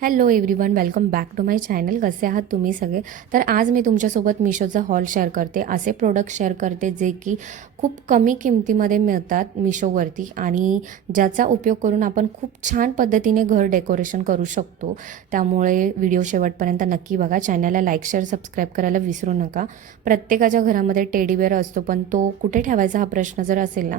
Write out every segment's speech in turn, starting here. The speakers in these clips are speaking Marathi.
Hello everyone welcome back to my channel कसे आहात तुम्ही सगळे? तर आज मी तुमच्यासोबत मिशोचा हॉल शेअर करते. असे प्रोडक्ट शेअर करते जे की खूप कमी किमतीमध्ये मिळतात मिशोवरती आणि ज्याचा उपयोग करून आपण खूप छान पद्धतीने घर डेकोरेशन करू शकतो. त्यामुळे व्हिडिओ शेवटपर्यंत नक्की बघा. चॅनलला लाईक शेअर सबस्क्राईब करायला विसरू नका. प्रत्येकाच्या घरामध्ये टेडीवेअर असतो पण तो कुठे ठेवायचा हा प्रश्न जर असेल ना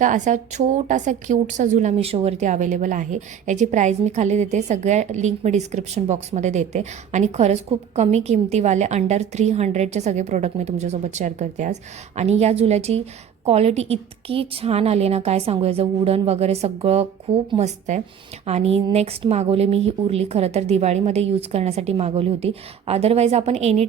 तर असा छोटासा क्यूटसा झुला मिशोवरती अवेलेबल आहे. याची प्राईज मी खाली देते. सगळ्या लिंक डिस्क्रिप्शन बॉक्समध्ये देते. आणि खरंच खूप कमी किमतीवाले अंडर थ्री हंड्रेडचे सगळे प्रोडक्ट मी तुमच्यासोबत शेअर करते आज. आणि या झुल्याची क्वालिटी इतकी छान आली ना काय सांगू याचं वुडन वगैरे सगळं खूप मस्त आहे. आणि नेक्स्ट मागवले मी ही उरली खरं तर दिवाळीमध्ये यूज करण्यासाठी मागवली होती. अदरवाईज आपण एनी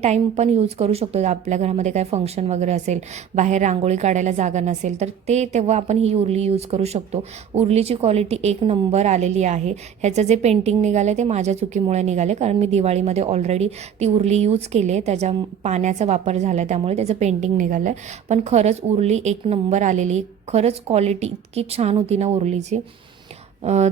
टाईम पण यूज करू शकतो. आपल्या घरामध्ये काय फंक्शन वगैरे असेल बाहेर रांगोळी काढायला जागा नसेल तर ते तेव्हा आपण ही उरली यूज करू शकतो. उरलीची क्वालिटी एक नंबर आलेली आहे. ह्याचं जे पेंटिंग निघालं ते माझ्या चुकीमुळे निघाले कारण मी दिवाळीमध्ये ऑलरेडी ती उरली यूज केली आहे. त्याच्या पाण्याचा वापर झाला त्यामुळे त्याचं पेंटिंग निघालं आहे पण खरंच उरली एक नंबर आलेली खरंच क्वालिटी इतकी छान होती ना उरलीची.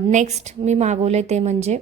नेक्स्ट मी मागवले ते म्हणजे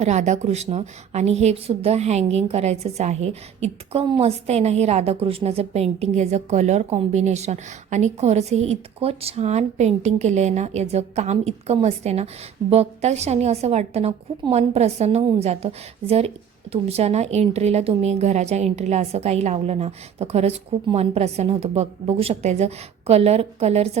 राधाकृष्ण. आणि हे सुद्धा हँगिंग करायचंच आहे. इतकं मस्त आहे ना हे राधाकृष्णाचं पेंटिंग ह्याचं कलर कॉम्बिनेशन आणि खरंच हे इतकं छान पेंटिंग केलं आहे ना याचं काम इतकं मस्त आहे ना. बघता क्षणी असं वाटतं ना खूप मन प्रसन्न होऊन जातं. जर तुमच्या ना एंट्रीला तुम्ही घराच्या एंट्रीला असं काही लावलं ना तर खरंच खूप मन प्रसन्न होतं. बघ बघू शकता जर कलर कलरचं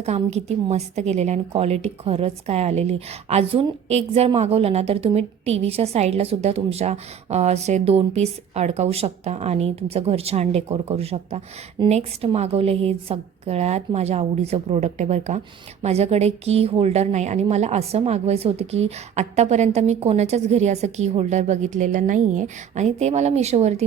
काम किती मस्त केलेलं आहे आणि क्वालिटी खरंच काय आलेली. अजून एक जर मागवलं ना तर तुम्ही टी व्हीच्या साईडला सुद्धा तुमच्या असे दोन पीस अडकावू शकता आणि तुमचं घर छान डेकोर करू शकता. नेक्स्ट मागवलं हे सगळ्यात माझ्या आवडीचं प्रोडक्ट आहे बरं का. माझ्याकडे की होल्डर नाही आणि मला असं मागवायचं होतं की आत्तापर्यंत मी कोणाच्याच घरी असं की होल्डर बघितलेलं नाही आहे आणि ते मला मिशोवरती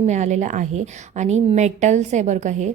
मिळालेलं आहे. आणि मेटल्स आहे बरं का हे.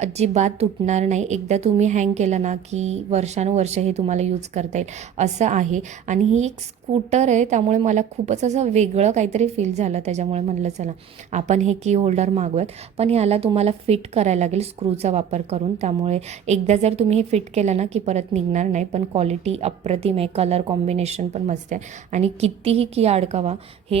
अजिबात तुटणार नाही. एकदा तुम्ही हँग केलं ना की वर्षानुवर्ष हे तुम्हाला यूज करता येईल. असं आहे. आणि ही एक स्कूटर आहे. त्यामुळे मला खूपच असं वेगळं काहीतरी फील झालं त्याच्यामुळे म्हणलं चला आपण हे की होल्डर मागूयात. पण ह्याला तुम्हाला फिट करायला लागेल स्क्रूचा वापर करून. त्यामुळे एकदा जर तुम्ही हे फिट केलं ना की परत निघणार नाही. पण क्वालिटी अप्रतिम आहे. कलर कॉम्बिनेशन पण मस्त आहे. आणि कितीही की अडकावा हे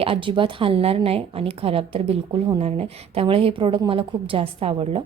अजिबात हलणार नाही. आणि खराब तर बिलकुल होणार नाही. त्यामुळे हे प्रोडक्ट मला खूप जास्त आवडलं.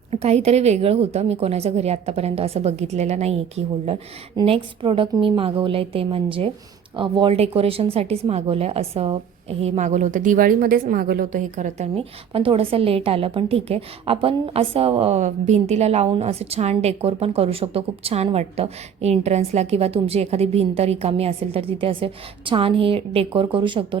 काहीतरी वेगळं होतं. मी कोणाच्या घरी आत्तापर्यंत असं बघितलेलं नाही आहे की होल्डर नेक्स्ट प्रोडक्ट मी मागवलं आहे ते म्हणजे वॉल डेकोरेशनसाठीच मागवलं आहे असं हे मागवलं होतं. दिवाळीमध्येच मागवलं होतं हे खरं तर मी. पण थोडंसं लेट आलं पण ठीक आहे. आपण असं भिंतीला लावून असं छान डेकोर पण करू शकतो. खूप छान वाटतं एंट्रन्सला किंवा तुमची एखादी भिंत रिकामी असेल तर तिथे असे छान हे डेकोर करू शकतो.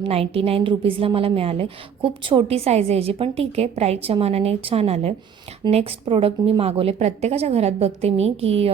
नाईंटी नाईन रुपीजला मला मिळाले खूप छोटी साईज आहे याची पण ठीक आहे. प्राईजच्या मानाने छान आलं आहे नेक्स्ट प्रोडक्ट मी मागवले प्रत्येकाच्या घरात बघते मी की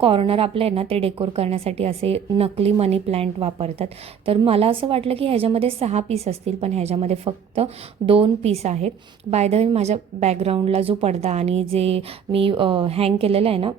कॉर्नर आपले आहे ना ते डेकोर करण्यासाठी असे नकली मनी प्लांट वापरतात. तर मला असं वाटलं की ह्याच्यामध्ये सहा पीस असतील पण ह्याच्यामध्ये फक्त दोन पीस आहेत. बाय द वे माझ्या बॅकग्राऊंडला जो पडदा आणि जे मी हँग केलेलं आहे ना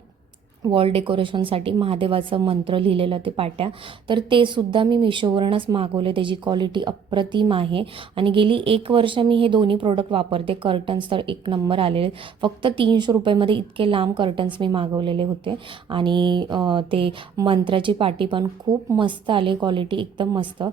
वॉल डेकोरेशनसाठी महादेवाचं मंत्र लिहिलेलं ते पाट्या. तर ते सुद्धा मी मिशोवरूनच मागवले. त्याची क्वालिटी अप्रतिम आहे. आणि गेली एक वर्ष मी हे दोन्ही प्रोडक्ट वापरते. कर्टन्स तर एक नंबर आलेले फक्त तीनशे रुपयामध्ये इतके लांब कर्टन्स मी मागवलेले होते. आणि ते मंत्राची पाटी पण खूप मस्त आले. क्वालिटी एकदम मस्त.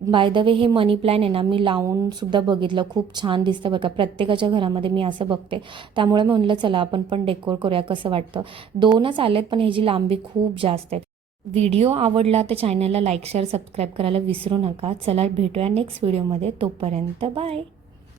बाय द वे हे मनी प्लॅन आहे ना मी लावूनसुद्धा बघितलं. खूप छान दिसतं बरं का. प्रत्येकाच्या घरामध्ये मी असं बघते. त्यामुळे म्हणलं चला आपण पण डेकोर करूया कसं वाटतं? दोनच आलेत पण ह्याची लांबी खूप जास्त आहे. व्हिडिओ आवडला तर चॅनलला लाईक शेअर सबस्क्राईब करायला विसरू नका. चला भेटूया नेक्स्ट व्हिडिओमध्ये तोपर्यंत बाय